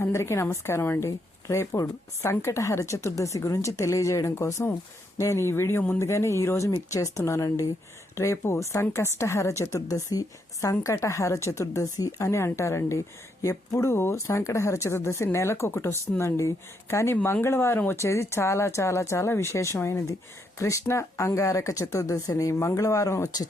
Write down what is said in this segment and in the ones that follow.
అందరికీ నమస్కారం అండి. రేపు సంకటహర చతుర్దశి గురించి తెలియజేయడం కోసం నేను ఈ వీడియో ముందుగానే ఈ రోజు మీకు చేస్తున్నానండి. రేపు సంకష్టహర చతుర్దశి సంకటహర చతుర్దశి అని అంటారండి. ఎప్పుడు సంకటహర చతుర్దశి నెలకు ఒకటి వస్తుందండి. కానీ మంగళవారం వచ్చేది చాలా చాలా చాలా విశేషమైనది. కృష్ణ అంగారక చతుర్దశిని మంగళవారం వచ్చే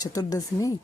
చతుర్దశిని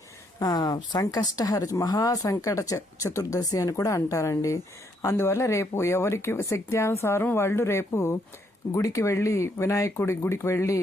సంకష్టహర మహా సంకట చ- చతుర్దశి అని కూడా అంటారండి. అందువల్ల రేపు ఎవరికి శక్త్యానుసారం వాళ్ళు రేపు గుడికి వెళ్ళి వినాయకుడి గుడికి వెళ్ళి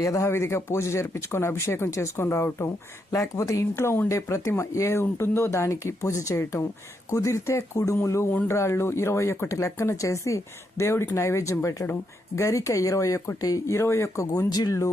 యథావిధిగా పూజ జరిపించుకొని అభిషేకం చేసుకొని రావటం లేకపోతే ఇంట్లో ఉండే ప్రతిమ ఏ ఉంటుందో దానికి పూజ చేయటం కుదిరితే కుడుములు ఉండ్రాళ్ళు ఇరవై ఒకటి లెక్కన చేసి దేవుడికి నైవేద్యం పెట్టడం గరిక ఇరవై ఒకటి ఇరవై ఒక్క గుంజిళ్ళు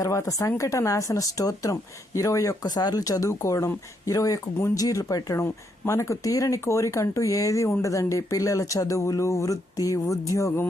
తర్వాత సంకట నాశన స్తోత్రం ఇరవై ఒక్క సార్లు చదువుకోవడం ఇరవై ఒక్క గుంజీర్లు పెట్టడం. మనకు తీరని కోరికంటూ ఏది ఉండదండి. పిల్లల చదువులు వృత్తి ఉద్యోగం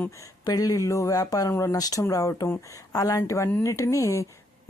పెళ్ళిళ్ళు వ్యాపారంలో నష్టం రావటం అలాంటివన్నిటినీ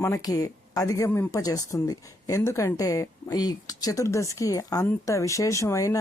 మనకి అధిగమింపజేస్తుంది. ఎందుకంటే ఈ చతుర్దశికి అంత విశేషమైన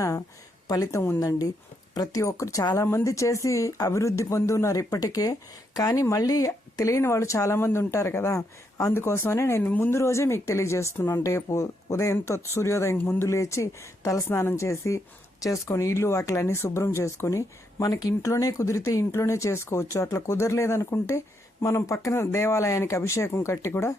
ఫలితం ఉందండి. ప్రతి ఒక్కరు చాలామంది చేసి అభివృద్ధి పొందున్నారు ఇప్పటికే. కానీ మళ్ళీ తెలియని వాళ్ళు చాలామంది ఉంటారు కదా. అందుకోసమనే నేను ముందు రోజే మీకు తెలియజేస్తున్నాను. రేపు ఉదయంతో సూర్యోదయం ముందు లేచి తలస్నానం చేసి చేసుకొని ఇల్లు వాకిలన్నీ శుభ్రం చేసుకొని మనకి ఇంట్లోనే కుదిరితే ఇంట్లోనే చేసుకోవచ్చు. అట్లా కుదరలేదనుకుంటే మనం పక్కన దేవాలయానికి అభిషేకం కట్టి కూడా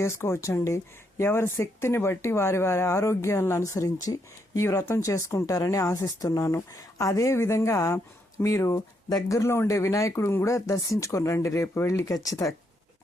చేసుకోవచ్చండి. ఎవరి శక్తిని బట్టి వారి వారి ఆరోగ్యాలను అనుసరించి ఈ వ్రతం చేసుకుంటారని ఆశిస్తున్నాను. అదే విధంగా మీరు దగ్గరలో ఉండే వినాయకుడిని కూడా దర్శించుకొని రండి రేపు వెళ్ళి ఖచ్చితంగా.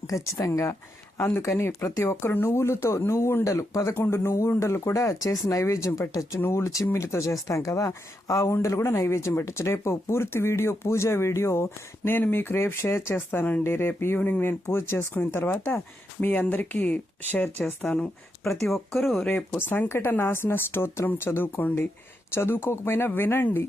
ఖచ్చితంగా. అందుకని ప్రతి ఒక్కరు నువ్వులతో నువ్వు ఉండలు పదకొండు నువ్వు ఉండలు కూడా చేసి నైవేద్యం పెట్టచ్చు. నువ్వులు చిమ్మిలితో చేస్తాం కదా ఆ ఉండలు కూడా నైవేద్యం పెట్టచ్చు. రేపు పూర్తి వీడియో పూజ వీడియో నేను మీకు రేపు షేర్ చేస్తానండి. రేపు ఈవినింగ్ నేను పూజ చేసుకున్న తర్వాత మీ అందరికీ షేర్ చేస్తాను. ప్రతి ఒక్కరూ రేపు సంకట నాశన స్తోత్రం చదువుకోండి. చదువుకోకపోయినా వినండి.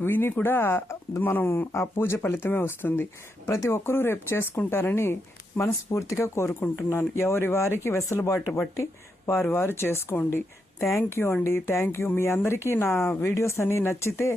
విని కూడా మనం ఆ పూజ ఫలితమే వస్తుంది. ప్రతి ఒక్కరూ రేపు చేసుకుంటారని మనస్ఫూర్తిగా కోరుకుంటున్నాను. ఎవరి వారికి వెసులుబాటు బట్టి వారు వారు చేసుకోండి. థ్యాంక్ యూ అండి. థ్యాంక్ యూ మీ అందరికీ నా వీడియోస్ అన్ని నచ్చితే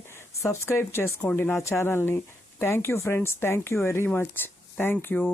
సబ్స్క్రైబ్ చేసుకోండి నా ఛానల్ని. Thank you friends thank you very much thank you